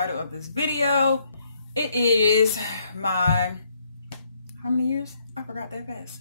of this video. It is my how many years? I forgot that fast.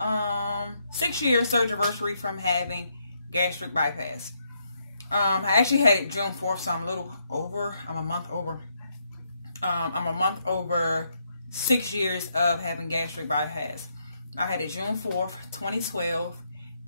Um, six year surgery anniversary from having gastric bypass. Um, I actually had it June 4th, so I'm a little over. I'm a month over. Um, I'm a month over six years of having gastric bypass. I had it June 4th, 2012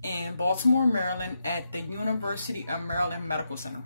in Baltimore, Maryland at the University of Maryland Medical Center.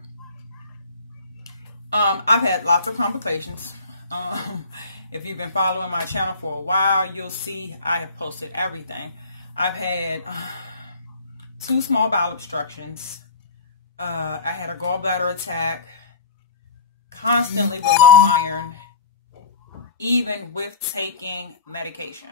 Um, I've had lots of complications. Um, if you've been following my channel for a while, you'll see I have posted everything. I've had uh, two small bowel obstructions. Uh, I had a gallbladder attack, constantly below iron, even with taking medication.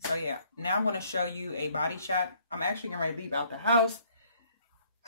So yeah, now I'm going to show you a body shot. I'm actually going to leave out the house.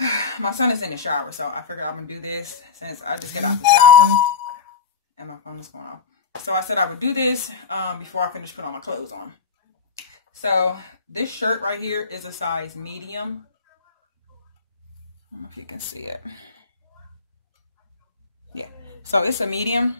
My son is in the shower, so I figured I'm to do this since I just get out the shower. And my phone is going off. So I said I would do this um, before I finish putting all my clothes on. So this shirt right here is a size medium. I don't know if you can see it. Yeah. So it's a medium.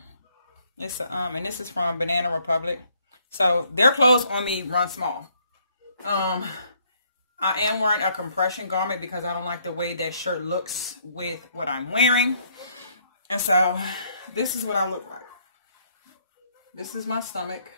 It's a, um, and this is from Banana Republic. So their clothes on me run small. Um, I am wearing a compression garment because I don't like the way that shirt looks with what I'm wearing. And so this is what I look like. This is my stomach.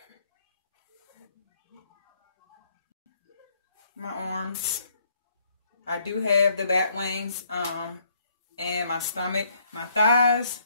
My arms. I do have the bat wings um, and my stomach. My thighs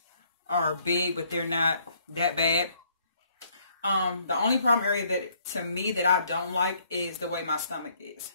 are big, but they're not that bad. Um, the only problem area that to me that I don't like is the way my stomach is.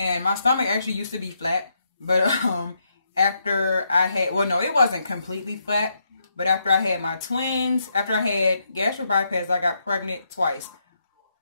And my stomach actually used to be flat, but um, after I had, well, no, it wasn't completely flat, but after I had my twins, after I had gastric bypass, I got pregnant twice.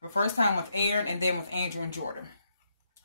The first time with Aaron and then with Andrew and Jordan.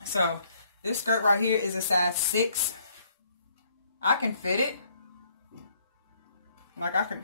So this skirt right here is a size 6. I can fit it. Like I can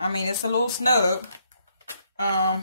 I mean, it's a little snug. Um,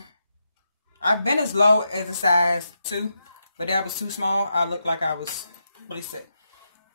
I've been as low as a size 2, but that was too small. I looked like I was really sick.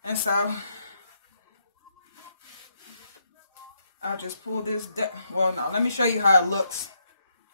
And so, I'll just pull this Well, no, let me show you how it looks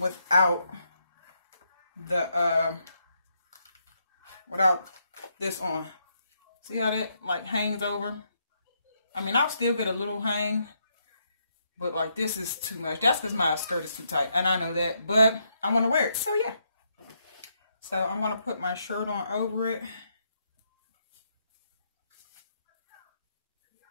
without the, uh, without this on. See how that, like, hangs over? I mean, I'll still get a little hang, but like this is too much. That's because my skirt is too tight. And I know that. But I want to wear it. So yeah. So I'm going to put my shirt on over it.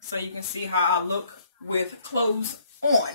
So you can see how I look with clothes on.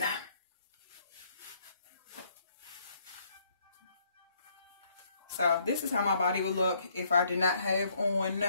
So this is how my body would look if I did not have on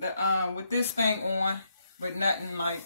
the um with this thing on, but nothing like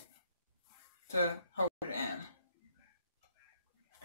to hold it in.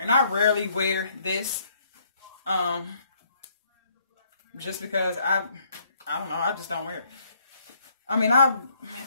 And I rarely wear this, um, just because I, I don't know, I just don't wear it. I mean, I,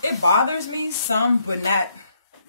it bothers me some, but not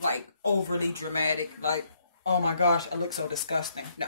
like overly dramatic. Like, oh my gosh, I look so disgusting. No,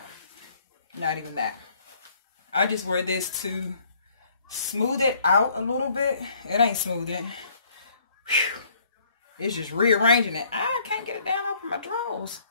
not even that. I just wear this to smooth it out a little bit. It ain't smoothing. It's just rearranging it. I can't get it down off of my drawers.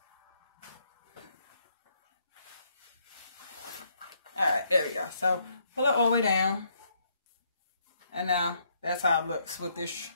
So, pull it all the way down. And now, that's how it looks with this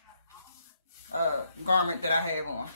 uh, garment that I have on.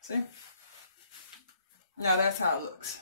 See? Now that's how it looks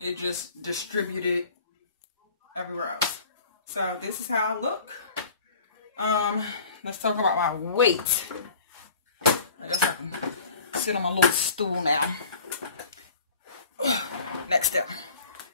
it just distributed everywhere else. So this is how I look. Um, let's talk about my weight. I guess I can sit on my little stool now. Next step.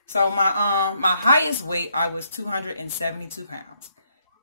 So my um my highest weight I was 272 pounds,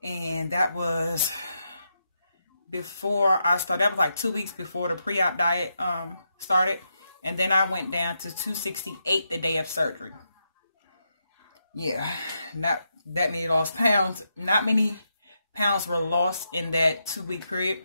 and that was before I started. That was like two weeks before the pre-op diet um started. And then I went down to 268 the day of surgery. Yeah, not that many lost pounds. Not many pounds were lost in that two week period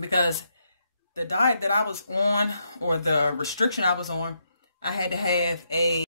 because the diet that I was on or the restriction I was on, I had to have a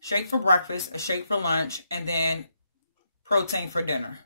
shake for breakfast, a shake for lunch, and then protein for dinner.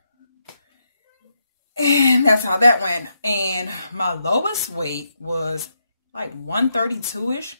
And that's how that went. And my lowest weight was like 132-ish,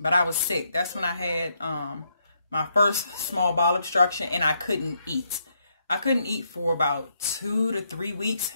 but I was sick. That's when I had um, my first small bowel obstruction and I couldn't eat. I couldn't eat for about two to three weeks.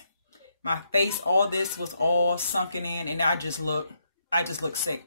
My face, all this was all sunken in and I just looked, I just looked sick.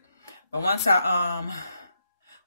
But once I um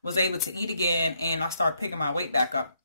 was able to eat again and I started picking my weight back up.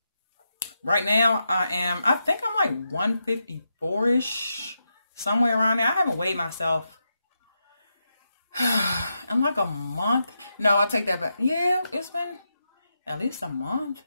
Right now I am, I think I'm like 154-ish, somewhere around there. I haven't weighed myself. I'm like a month. No, I'll take that back. Yeah, it's been at least a month.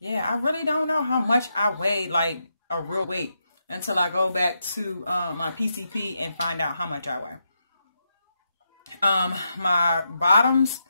Yeah, I really don't know how much I weigh, like a real weight, until I go back to um, my PCP and find out how much I weigh. Um, my bottoms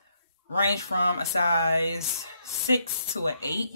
range from a size 6 to an 8,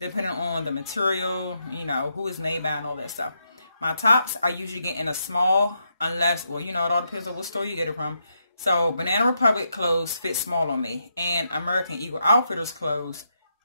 depending on the material, you know, who is made by and all that stuff. My tops, I usually get in a small, unless, well, you know, it all depends on what store you get it from. So, Banana Republic clothes fit small on me, and American Eagle Outfitters clothes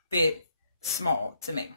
fit small to me.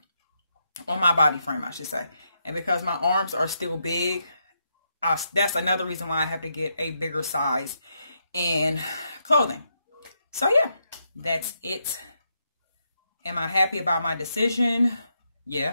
On my body frame, I should say. And because my arms are still big, I, that's another reason why I have to get a bigger size in clothing. So yeah, that's it. Am I happy about my decision? Yeah.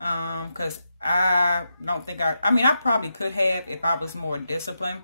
Um, cause I don't think I, I mean, I probably could have if I was more disciplined.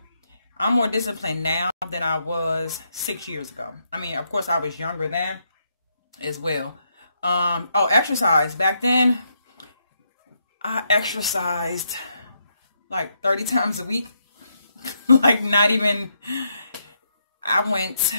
I'm more disciplined now than I was six years ago. I mean, of course I was younger then as well. Um, oh, exercise. Back then, I exercised like 30 times a week. like not even I went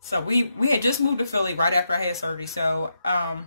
so we we had just moved to Philly right after I had surgery. So um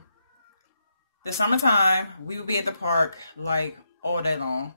the summertime we would be at the park like all day long.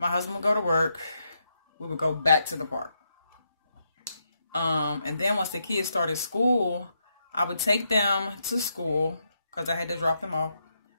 My husband would go to work. We would go back to the park. Um and then once the kids started school, I would take them to school because I had to drop them off.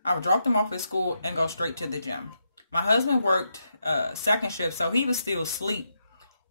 I would drop them off at school and go straight to the gym. My husband worked uh, second shift, so he was still asleep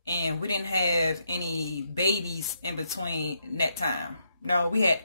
and we didn't have any babies in between that time. No, we had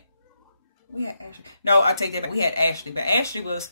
we had Ashley. No, I take that back. We had Ashley, but Ashley was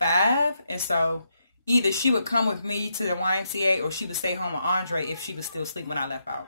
five, and so either she would come with me to the YMCA or she would stay home with Andre if she was still asleep when I left out.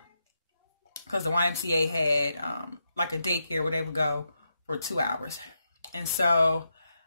Because the YMCA had um, like a daycare where they would go for two hours, and so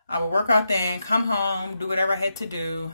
I would work out then, come home, do whatever I had to do,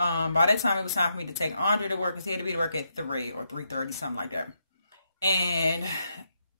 um, by that time, it was time for me to take Andre to work because he had to be to work at 3 or 3.30, something like that. And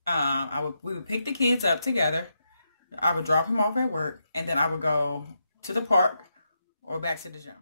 um, I would we would pick the kids up together. I would drop them off at work, and then I would go to the park or back to the gym.